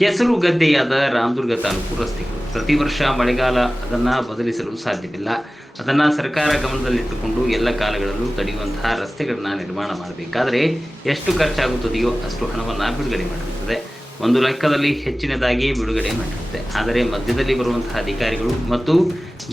ಕೆಸರು ಗದ್ದೆಯಾದ ರಾಮದುರ್ಗ ತಾಲೂಕು ರಸ್ತೆಗಳು. ಪ್ರತಿ ವರ್ಷ ಮಳೆಗಾಲ ಅದನ್ನು ಬದಲಿಸಲು ಸಾಧ್ಯವಿಲ್ಲ. ಅದನ್ನು ಸರ್ಕಾರ ಗಮನದಲ್ಲಿಟ್ಟುಕೊಂಡು ಎಲ್ಲ ಕಾಲಗಳಲ್ಲೂ ತಡೆಯುವಂತಹ ರಸ್ತೆಗಳನ್ನು ನಿರ್ಮಾಣ ಮಾಡಬೇಕಾದರೆ ಎಷ್ಟು ಖರ್ಚಾಗುತ್ತದೆಯೋ ಅಷ್ಟು ಹಣವನ್ನು ಬಿಡುಗಡೆ ಮಾಡಿರುತ್ತದೆ ಒಂದು ಲೆಕ್ಕದಲ್ಲಿ ಹೆಚ್ಚಿನದಾಗಿ ಬಿಡುಗಡೆ ಮಾಡಿರುತ್ತೆ ಆದರೆ ಮಧ್ಯದಲ್ಲಿ ಬರುವಂತಹ ಅಧಿಕಾರಿಗಳು ಮತ್ತು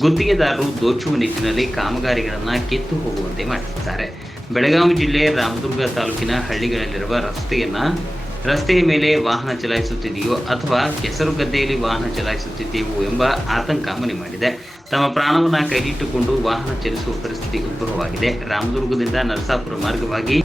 ಗುತ್ತಿಗೆದಾರರು ದೋಚುವ ನಿಟ್ಟಿನಲ್ಲಿ ಕಾಮಗಾರಿಗಳನ್ನು ಕಿತ್ತು ಹೋಗುವಂತೆ ಮಾಡಿರುತ್ತಾರೆ ಬೆಳಗಾವಿ ಜಿಲ್ಲೆ ರಾಮದುರ್ಗ ತಾಲೂಕಿನ ಹಳ್ಳಿಗಳಲ್ಲಿರುವ ರಸ್ತೆಯನ್ನ ರಸ್ತೆಯ ಮೇಲೆ ವಾಹನ ಚಲಾಯಿಸುತ್ತಿದೆಯೋ ಅಥವಾ ಕೆಸರು ಗದ್ದೆಯಲ್ಲಿ ವಾಹನ ಚಲಾಯಿಸುತ್ತಿದ್ದೇವೋ ಎಂಬ ಆತಂಕ ಮನೆ ಮಾಡಿದೆ. ತಮ್ಮ ಪ್ರಾಣವನ್ನ ಕೈಲಿಟ್ಟುಕೊಂಡು ವಾಹನ ಚಲಿಸುವ ಪರಿಸ್ಥಿತಿ ಉದ್ಭವವಾಗಿದೆ. ರಾಮದುರ್ಗದಿಂದ ನರಸಾಪುರ ಮಾರ್ಗವಾಗಿ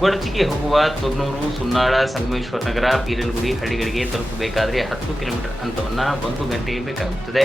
ಗೊಡಚಿಗೆ ಹೋಗುವ ತುರ್ನೂರು ಸುನ್ನಾಳ, ಸಂಗಮೇಶ್ವರ ನಗರ ಪೀರನಗುಡಿ ಹಳ್ಳಿಗಳಿಗೆ ತಲುಪಬೇಕಾದರೆ ಹತ್ತು ಕಿಲೋಮೀಟರ್ ಹಂತವನ್ನು ಒಂದು ಗಂಟೆ ಬೇಕಾಗುತ್ತದೆ.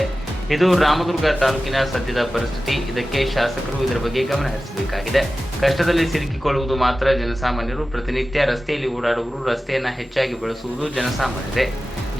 ಇದು ರಾಮದುರ್ಗ ತಾಲೂಕಿನ ಸದ್ಯದ ಪರಿಸ್ಥಿತಿ. ಇದಕ್ಕೆ ಶಾಸಕರು ಇದರ ಬಗ್ಗೆ ಗಮನ ಹರಿಸಬೇಕಾಗಿದೆ. ಕಷ್ಟದಲ್ಲಿ ಸಿಲುಕಿಕೊಳ್ಳುವುದು ಮಾತ್ರ ಜನಸಾಮಾನ್ಯರು. ಪ್ರತಿನಿತ್ಯ ರಸ್ತೆಯಲ್ಲಿ ಓಡಾಡುವರು ರಸ್ತೆಯನ್ನು ಹೆಚ್ಚಾಗಿ ಬಳಸುವುದು ಜನಸಾಮಾನ್ಯರೇ.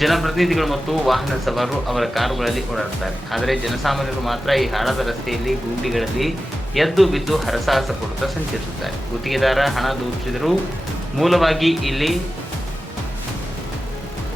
ಜನಪ್ರತಿನಿಧಿಗಳು ಮತ್ತು ವಾಹನ ಸವಾರರು ಅವರ ಕಾರುಗಳಲ್ಲಿ ಓಡಾಡುತ್ತಾರೆ. ಆದರೆ ಜನಸಾಮಾನ್ಯರು ಮಾತ್ರ ಈ ಹಾಳಾದ ರಸ್ತೆಯಲ್ಲಿ, ಗುಂಡಿಗಳಲ್ಲಿ ಎದ್ದು ಬಿದ್ದು ಹರಸಾಹಸ ಕೊಡುತ್ತಾ ಸಂಚರಿಸುತ್ತಾರೆ. ಗುತ್ತಿಗೆದಾರ ಹಣ ದೋಚಿದರೂ ಮೂಲವಾಗಿ ಇಲ್ಲಿ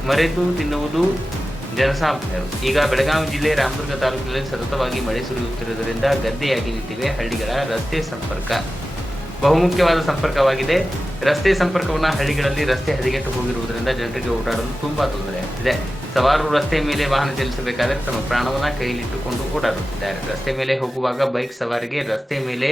ಮರೆತು ತಿನ್ನುವುದು ಜನಸಾಮಾನ್ಯರು. ಈಗ ಬೆಳಗಾವಿ ಜಿಲ್ಲೆ ರಾಮದುರ್ಗ ತಾಲೂಕಿನಲ್ಲಿ ಸತತವಾಗಿ ಮಳೆ ಸುರಿಯುತ್ತಿರುವುದರಿಂದ ಗದ್ದೆಯಾಗಿ ನಿಂತಿವೆ ಹಳ್ಳಿಗಳ ರಸ್ತೆ ಸಂಪರ್ಕ. ಬಹುಮುಖ್ಯವಾದ ಸಂಪರ್ಕವಾಗಿದೆ. ರಸ್ತೆ ಸಂಪರ್ಕವನ್ನು ಹಳ್ಳಿಗಳಲ್ಲಿ ರಸ್ತೆ ಹದಗೆಟ್ಟು ಹೋಗಿರುವುದರಿಂದ ಜನರಿಗೆ ಓಡಾಡಲು ತುಂಬಾ ಆಗ್ತಿದೆ. ಸವಾರರು ರಸ್ತೆ ಮೇಲೆ ವಾಹನ ಚಲಿಸಬೇಕಾದರೆ ತಮ್ಮ ಪ್ರಾಣವನ್ನ ಕೈಲಿಟ್ಟುಕೊಂಡು ಓಡಾಡುತ್ತಿದ್ದಾರೆ. ರಸ್ತೆ ಮೇಲೆ ಹೋಗುವಾಗ ಬೈಕ್ ಸವಾರಿಗೆ ರಸ್ತೆ ಮೇಲೆ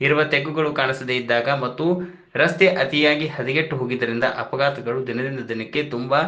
ಇರುವ ತೆಗ್ಗುಗಳು ಕಾಣಿಸದೇ ಇದ್ದಾಗ ಮತ್ತು ರಸ್ತೆ ಅತಿಯಾಗಿ ಹದಗೆಟ್ಟು ಹೋಗಿದ್ದರಿಂದ ಅಪಘಾತಗಳು ದಿನದಿಂದ ದಿನಕ್ಕೆ ತುಂಬಾ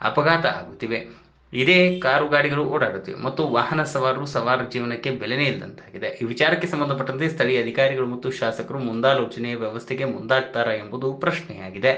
ಅಪಘಾತ ಆಗುತ್ತಿವೆ. ಇದೇ ಕಾರು ಗಾಡಿಗಳು ಓಡಾಡುತ್ತಿವೆ ಮತ್ತು ವಾಹನ ಸವಾರರು ಸವಾರ ಜೀವನಕ್ಕೆ ಬೆಲೆನೇ ಇಲ್ಲದಂತಾಗಿದೆ. ಈ ವಿಚಾರಕ್ಕೆ ಸಂಬಂಧಪಟ್ಟಂತೆ ಸ್ಥಳೀಯ ಅಧಿಕಾರಿಗಳು ಮತ್ತು ಶಾಸಕರು ಮುಂದಾಲೋಚನೆ ವ್ಯವಸ್ಥೆಗೆ ಮುಂದಾಗ್ತಾರಾ ಎಂಬುದು ಪ್ರಶ್ನೆಯಾಗಿದೆ.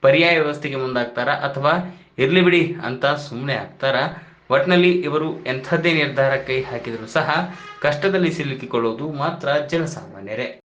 ಪರ್ಯಾಯ ವ್ಯವಸ್ಥೆಗೆ ಮುಂದಾಗ್ತಾರಾ ಅಥವಾ ಇರ್ಲಿ ಬಿಡಿ ಅಂತ ಸುಮ್ಮನೆ ಆಗ್ತಾರಾ? ಒಟ್ನಲ್ಲಿ ಇವರು ಎಂಥದ್ದೇ ನಿರ್ಧಾರ ಕೈ ಹಾಕಿದರೂ ಸಹ ಕಷ್ಟದಲ್ಲಿ ಸಿಲುಕಿಕೊಳ್ಳುವುದು ಮಾತ್ರ ಜನಸಾಮಾನ್ಯರೇ.